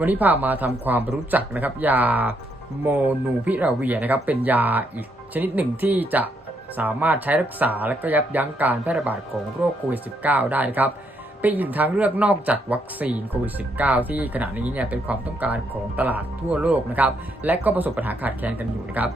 วันนี้พามาทำความรู้จักนะครับ ยาโมนูพิราเวียนะครับ เป็นยาอีกชนิดหนึ่งที่จะสามารถใช้รักษาและก็ยับยั้งการแพร่ระบาดของโรคโควิด -19 ได้นะครับ เป็นอีกทางเลือกนอกจากวัคซีนโควิด -19 ที่ขณะนี้เนี่ยเป็นความต้องการของตลาดทั่วโลกนะครับ และก็ประสบปัญหาขาดแคลนกันอยู่นะครับ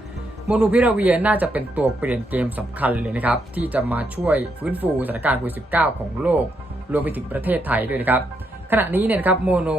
โมนูพิราเวียน่าจะเป็นตัวเปลี่ยนเกมสำคัญเลยนะครับ ที่จะมาช่วยฟื้นฟูสถานการณ์โควิด -19 ของโลก รวมไปถึงประเทศไทยด้วยนะครับ ขณะนี้เนี่ยนะครับโมโน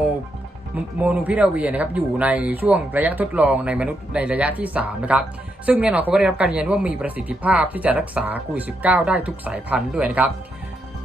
โมนูพิราเวียนะครับอยู่ในช่วงระยะทดลองในมนุษย์ในระยะที่ 3 นะครับ ซึ่งแน่นอนเขาก็ได้รับการยืนยันว่ามีประสิทธิภาพที่จะรักษาโควิด -19 ได้ทุกสายพันธุ์ด้วยนะครับ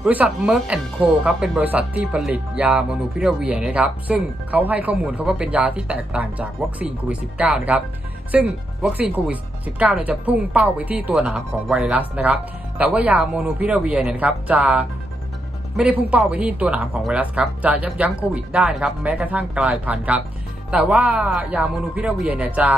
บริษัท Merck Co ครับเป็นบริษัทที่ผลิตยาโมนูพิราเวียนะครับซึ่งเขาให้ข้อมูลเขาว่าเป็นยาที่แตกต่างจากวัคซีนโควิด -19 นะครับซึ่งวัคซีนโควิด -19 เนี่ยจะพุ่งเป้าไปที่ตัวหนามของไวรัสนะครับแต่ว่ายาโมนูพิราเวียเนี่ยนะครับจะ ไม่ได้พุ่งเป้าไปที่ตัวหนามของไวรัสครับจะยับยั้งโควิดได้นะครับแม้กระทั่งกลายพันธุ์ครับแต่ว่ายาโมนูพิราเวียเนี่ยจะ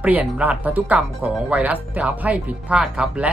เปลี่ยนรหัสพันธุกรรมของไวรัสนะครับให้ผิดพลาดครับและ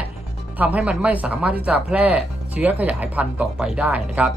ทำให้มันไม่สามารถที่จะแพร่เชื้อขยายพันธุ์ต่อไปได้นะครับ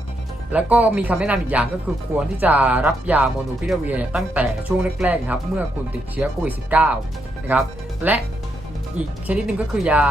แล้วก็มีคำแนะนำอีกอย่างก็คือควรที่จะรับยาโมนูพิราเวียตั้งแต่ช่วงแรกๆครับเมื่อคุณติดเชื้อโควิด -19 นะครับ และอีกชนิดหนึ่งก็คือยา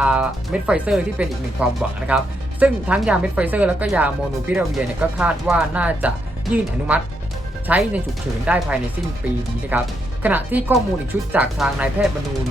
เม็ดไฟเซอร์ที่เป็นอีกหนึ่งความหวังนะครับ ซึ่งทั้งยาเม็ดไฟเซอร์แล้วก็ยาโมโนพิราเวียเนี่ยก็คาดว่าน่าจะยื่นอนุมัติ ใช้ในฉุกเฉินได้ภายในสิ้นปีนี้นะครับขณะที่ข้อมูลอีกชุดจากทางนายแพทย์บรรนูน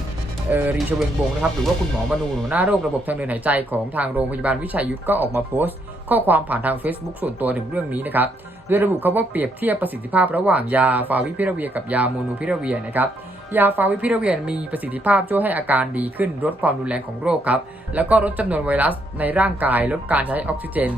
รีชเวงบงนะครับหรือว่าคุณหมอบรรนูนหัวหน้าโรคระบบทางเดินหายใจของทางโรงพยาบาลวิชัยยุทธก็ออกมาโพสต์ ข้อความผ่านทาง Facebook ส่วนตัวถึงเรื่องนี้นะครับโดยระบุครับว่าเปรียบเทียบประสิทธิภาพระหว่างยาฟาวิพิราเวียกับยาโมนูพิราเวียนะครับ ยาฟาวิพิราเวียนมีประสิทธิภาพช่วยให้อาการดีขึ้นลดความรุนแรงของโรคครับ แล้วก็ลดจำนวนไวรัสในร่างกายลดการใช้ออกซิเจน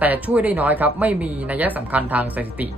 แต่ช่วยได้น้อยครับ ไม่มีนัยสำคัญทางสถิติ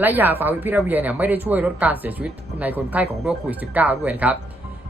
และยาฟาวิพิราเวียเนี่ยไม่ได้ช่วยลดการเสียชีวิตในคนไข้ของโรคโควิด -19 ด้วยครับ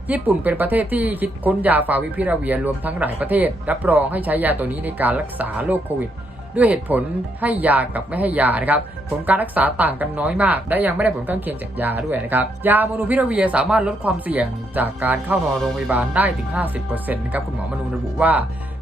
ญี่ปุ่นเป็นประเทศที่คิดค้นยาฟาวิพิราเวียรวมทั้งหลายประเทศ รับรองให้ใช้ยาตัวนี้ในการรักษาโรคโควิด ด้วยเหตุผลให้ยากับไม่ให้ยานะครับผลการรักษาต่างกันน้อยมาก และยังไม่ได้ผลข้างเคียงจากยาด้วยนะครับยาโมนูพิราเวียสามารถลดความเสี่ยงจากการเข้านอนโรงพยาบาลได้ถึง 50%นะครับคุณหมอมนูระบุว่า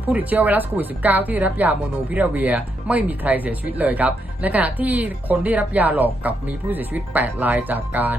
ผู้ติดเชื้อไวรัสโควิด -19 ที่รับยาโมโนพิราเวียไม่มีใครเสียชีวิตเลยครับ ในขณะที่คนที่รับยาหลอกกับมีผู้เสียชีวิต 8 รายจากการ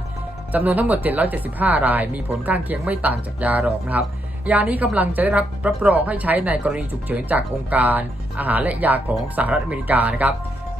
จำนวนทั้งหมด 775 ราย มีผลข้างเคียงไม่ต่างจากยาหลอกนะครับ ยานี้กำลังจะได้รับรับรองให้ใช้ในกรณีฉุกเฉินจากองค์การ อาหารและยาของสหรัฐอเมริกานะครับ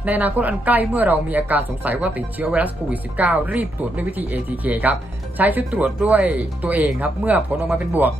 ในอนาคตอันใกล้เมื่อเรามีอาการสงสัยว่าติดเชื้อไวรัสโควิด -19 รีบตรวจด้วยวิธี ATK ครับใช้ชุดตรวจด้วยตัวเองครับเมื่อผลออกมาเป็นบวก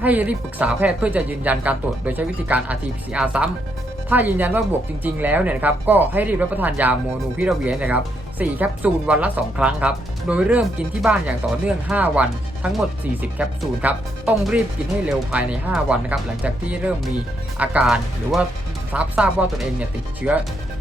ให้รีบปรึกษาแพทย์เพื่อจะยืนยันการตรวจ โดยใช้วิธีการ RT-PCR ซ้ำ ถ้ายืนยันว่าบวกจริง ๆ แล้วเนี่ยครับก็ให้รีบรับประทานยาโมนูพิราเวียนะครับ4แคปซูลวันละ 2 ครั้งครับ โดยเริ่มกินที่บ้านอย่างต่อเนื่อง 5 วัน ทั้งหมด 40 แคปซูลครับ ต้องรีบกินให้เร็วภายใน 5 วันนะครับ หลังจากที่เริ่มมีอาการ หรือว่าทราบทราบว่าตนเองเนี่ยติดเชื้อ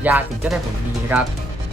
ยาถึงจะได้ผลดีนะครับ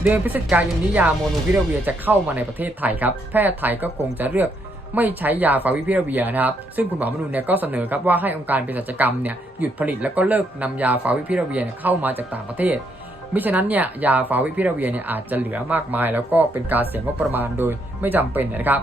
เดือนพฤศจิกายนนี้ยาโมนูพิราเวียจะเข้ามาในประเทศไทยครับ แพทย์ไทยก็คงจะเลือก ไม่ใช้ยาฟาวิพิราเวียนะครับซึ่งคุณหมอมนูนเนี่ยก็เสนอครับว่าให้องค์การเภสัชกรรมเนี่ยหยุดผลิตแล้วก็เลิกนำยาฟาวิพิราเวียเข้ามาจากต่างประเทศมิฉะนั้นเนี่ยยาฟาวิพิราเวียเนี่ยอาจจะเหลือมากมาย แล้วก็เป็นการเสียงบประมาณโดยไม่จำเป็นนะครับ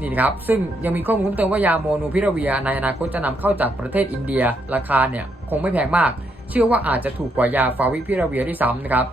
นี่นะครับซึ่งยังมีข้อมูลเพิ่มเติมว่ายาโมนูพิราเวียในอนาคตจะนำเข้าจากประเทศอินเดีย ราคาเนี่ยคงไม่แพงมาก เชื่อว่าอาจจะถูกกว่ายาฟาวิพิราเวียที่ซ้ำนะครับ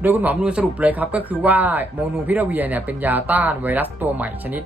โดยคุณหมอมนูนสรุปเลยครับก็คือว่าโมนูพิราเวียเนี่ยเป็นยาต้านไวรัสตัวใหม่ชนิด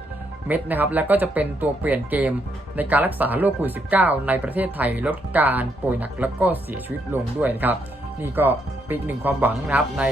เม็ดนะครับ แล้วก็จะเป็นตัวเปลี่ยนเกมในการรักษาโรคโควิด -19 ในประเทศไทยลดการป่วยหนักแล้วก็เสียชีวิตลงด้วยนะครับนี่ก็เป็นอีกหนึ่งความหวังนะครับ ใน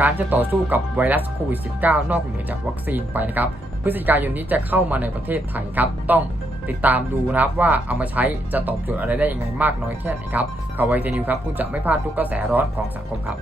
การจะต่อสู้กับไวรัสโควิด -19 นอกเหนือจากวัคซีนไปนะครับ พฤศจิกายนนี้จะเข้ามาในประเทศไทยครับ ต้องติดตามดูนะครับว่าเอามาใช้จะตอบโจทย์อะไรได้ยังไงมากน้อยแค่ไหนครับข่าวไวเทนิวครับ คุณจะไม่พลาดทุกกระแสร้อนของสังคมครับ